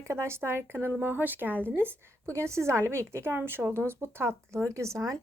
arkadaşlar kanalıma hoş geldiniz. Bugün sizlerle birlikte görmüş olduğunuz bu tatlı, güzel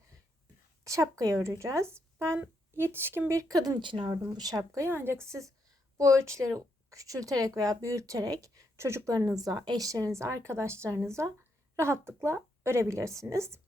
şapkayı öreceğiz. Ben yetişkin bir kadın için ördüm bu şapkayı. Ancak siz bu ölçüleri küçülterek veya büyüterek çocuklarınıza, eşlerinize, arkadaşlarınıza rahatlıkla örebilirsiniz.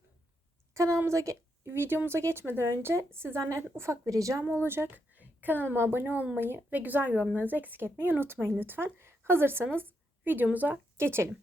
Kanalımıza, videomuza geçmeden önce sizden ufak bir ricam olacak. Kanalıma abone olmayı ve güzel yorumlarınızı eksik etmeyi unutmayın lütfen. Hazırsanız videomuza geçelim.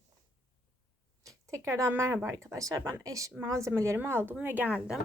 Tekrardan merhaba arkadaşlar. Ben eş malzemelerimi aldım ve geldim.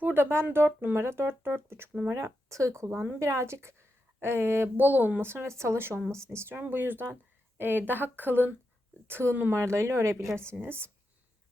Burada ben 4 numara, 4-4,5 numara tığ kullandım. Birazcık e, bol olmasını ve salaş olmasını istiyorum. Bu yüzden e, daha kalın tığ numaralarıyla örebilirsiniz.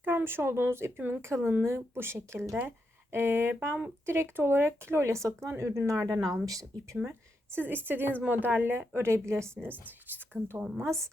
Görmüş olduğunuz ipimin kalınlığı bu şekilde. E, ben direkt olarak kilo ile satılan ürünlerden almıştım ipimi. Siz istediğiniz modelle örebilirsiniz. Hiç sıkıntı olmaz.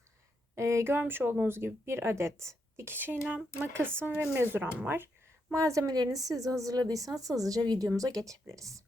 Ee, görmüş olduğunuz gibi bir adet dikiş iğnem, makasım ve mezuram var. Malzemelerinizi siz hazırladıysanız hızlıca videomuza geçebiliriz.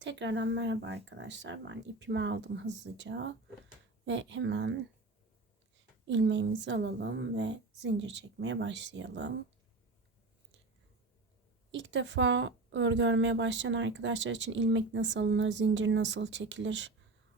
Tekrardan merhaba arkadaşlar. Ben ipimi aldım hızlıca ve hemen ilmeğimizi alalım ve zincir çekmeye başlayalım. İlk defa örgü örmeye başlayan arkadaşlar için ilmek nasıl alınır, zincir nasıl çekilir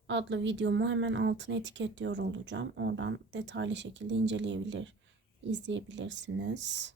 adlı videomu hemen altına etiketliyor olacağım. Oradan detaylı şekilde inceleyebilir, izleyebilirsiniz.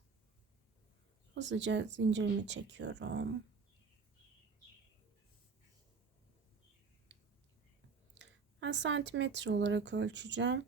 Hızlıca zincirimi çekiyorum. Ben santimetre olarak ölçeceğim.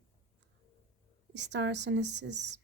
İsterseniz siz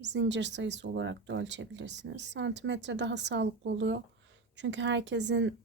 zincir sayısı olarak da ölçebilirsiniz. Santimetre daha sağlıklı oluyor. Çünkü herkesin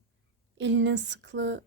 elinin sıklığı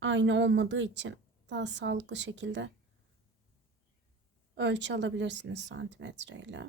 aynı olmadığı için daha sağlıklı şekilde ölçü alabilirsiniz santimetreyle.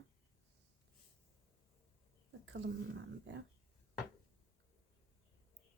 Bakalım hemen bir.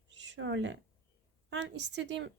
Şöyle ben istediğim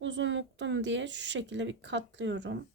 uzunluktan diye şu şekilde bir katlıyorum.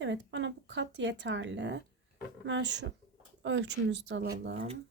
Evet bana bu kat yeterli. Ben şu ölçümüzü alalım.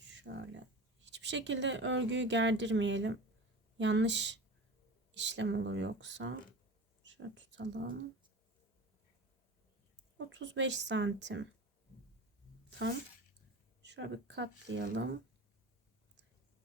Şöyle. Şekilde örgüyü gerdirmeyelim. Yanlış işlem olur yoksa. Şöyle tutalım. 35 santim. Tam. Şöyle bir katlayalım.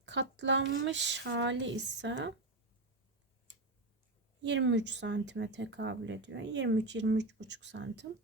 Katlanmış hali ise 23 santime tekabül ediyor. 23-23,5 santim.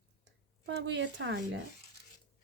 Bana bu yeterli.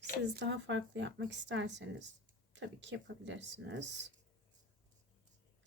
Siz daha farklı yapmak isterseniz tabii ki yapabilirsiniz.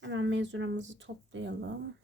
Hemen mezuramızı toplayalım.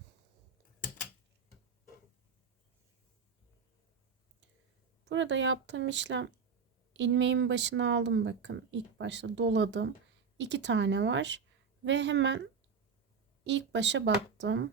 Burada yaptığım işlem ilmeğin başına aldım bakın. ilk başta doladım. iki tane var ve hemen ilk başa battım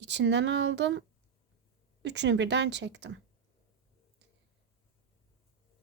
içinden aldım. Üçünü birden çektim.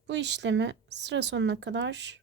Bu işlemi sıra sonuna kadar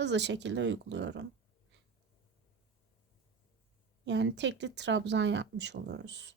hızlı şekilde uyguluyorum. Yani tekli trabzan yapmış oluyoruz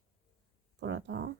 burada.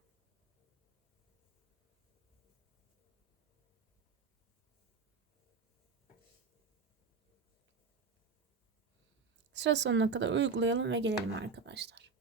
Sıra sonuna kadar uygulayalım ve gelelim arkadaşlar.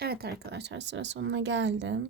Evet arkadaşlar sıra sonuna geldim.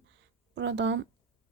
Buradan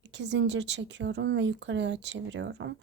iki zincir çekiyorum ve yukarıya çeviriyorum.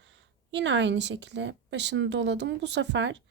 Yine aynı şekilde başını doladım. Bu sefer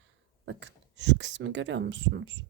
bakın şu kısmı görüyor musunuz?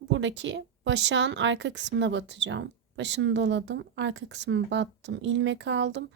Buradaki başağın arka kısmına batacağım. Başını doladım. Arka kısmı battım. ilmek aldım.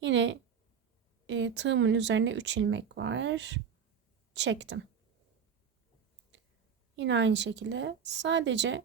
Yine e, tığımın üzerine 3 ilmek var. Çektim. Yine aynı şekilde sadece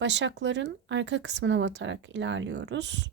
başakların arka kısmına batarak ilerliyoruz.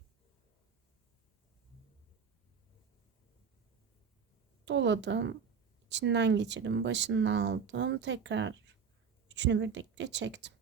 Doladım. içinden geçirdim. Başını aldım. Tekrar üçünü birlikte çektim.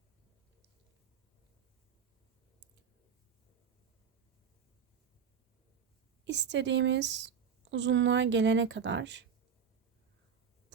İstediğimiz uzunluğa gelene kadar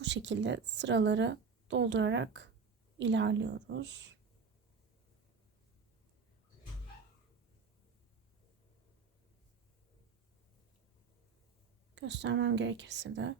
bu şekilde sıraları doldurarak ilerliyoruz. Göstermem gerekirse de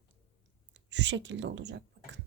şu şekilde olacak bakın.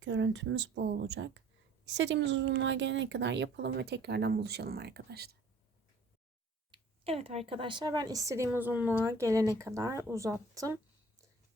Görüntümüz bu olacak. İstediğimiz uzunluğa gelene kadar yapalım ve tekrardan buluşalım arkadaşlar. Evet arkadaşlar ben istediğim uzunluğa gelene kadar uzattım.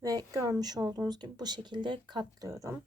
Ve görmüş olduğunuz gibi bu şekilde katlıyorum.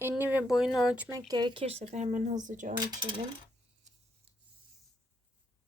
Enini ve boyunu ölçmek gerekirse de hemen hızlıca ölçelim.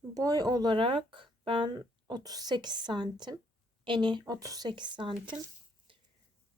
Boy olarak ben 38 santim. Eni 38 santim.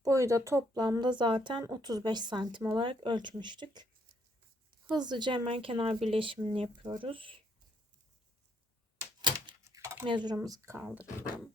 Boyu da toplamda zaten 35 santim olarak ölçmüştük. Hızlıca hemen kenar birleşimini yapıyoruz. Mezuramızı kaldıralım.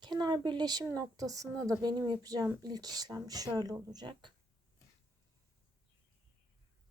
Kenar birleşim noktasında da benim yapacağım ilk işlem şöyle olacak.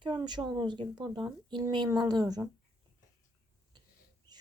Görmüş olduğunuz gibi buradan ilmeğimi alıyorum.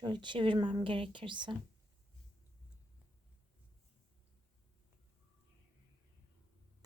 Şöyle çevirmem gerekirse.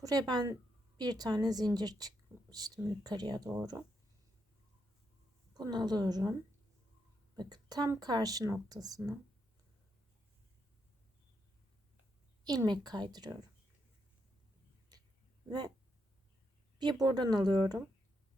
Buraya ben bir tane zincir çıkmıştım yukarıya doğru. Bunu alıyorum. Bakın tam karşı noktasına ilmek kaydırıyorum. Ve bir buradan alıyorum.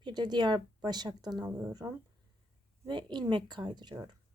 Bir de diğer başaktan alıyorum. Ve ilmek kaydırıyorum.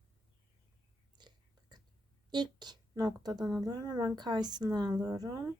İlk noktadan alıyorum. Hemen karşısından alıyorum.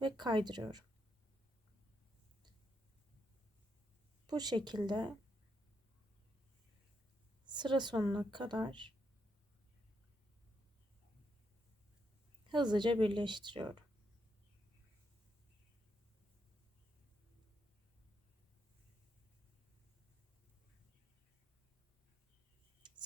Ve kaydırıyorum. Bu şekilde sıra sonuna kadar hızlıca birleştiriyorum.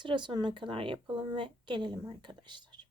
Sıra sonuna kadar yapalım ve gelelim arkadaşlar.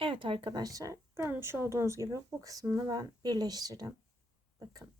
Evet arkadaşlar görmüş olduğunuz gibi bu kısmını ben birleştirdim. Bakın.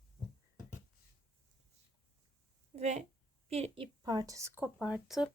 Ve bir ip parçası kopartıp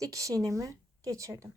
dikiş iğnemi geçirdim.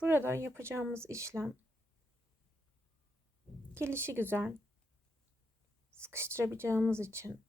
Burada yapacağımız işlem gelişi güzel sıkıştırabileceğimiz için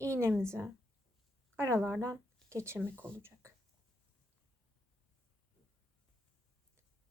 iğnemizi aralardan geçirmek olacak.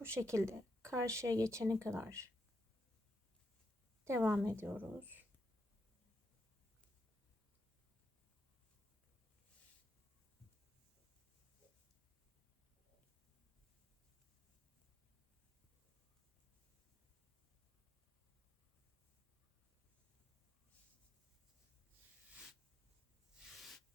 Bu şekilde karşıya geçene kadar devam ediyoruz.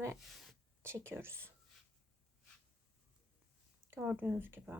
Ve çekiyoruz. Gördüğünüz gibi.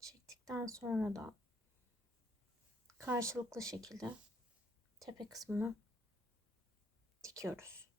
Çektikten sonra da karşılıklı şekilde tepe kısmını dikiyoruz.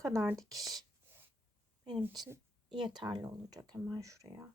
Kadar dikiş benim için yeterli olacak. Hemen şuraya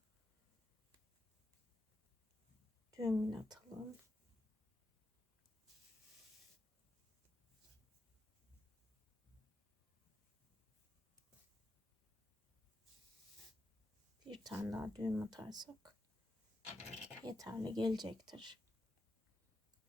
düğümünü atalım. Bir tane daha düğüm atarsak yeterli gelecektir.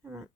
Hemen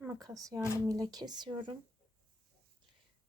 makas yardımıyla kesiyorum.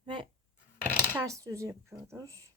Ve ters düz yapıyoruz.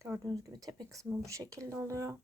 Gördüğünüz gibi tepe kısmı bu şekilde oluyor.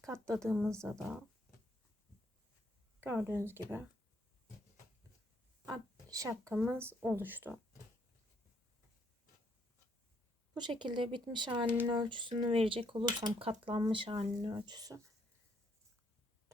Katladığımızda da gördüğünüz gibi şapkamız oluştu. Bu şekilde bitmiş halinin ölçüsünü verecek olursam katlanmış halinin ölçüsü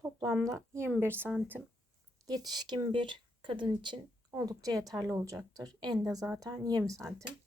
Toplamda 21 santim. Yetişkin bir kadın için oldukça yeterli olacaktır. En de zaten 20 santim.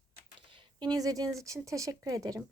Beni izlediğiniz için teşekkür ederim.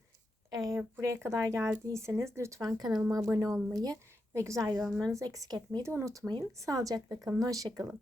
e, buraya kadar geldiyseniz lütfen kanalıma abone olmayı ve güzel yorumlarınızı eksik etmeyi de unutmayın. Sağlıcakla kalın, hoşçakalın.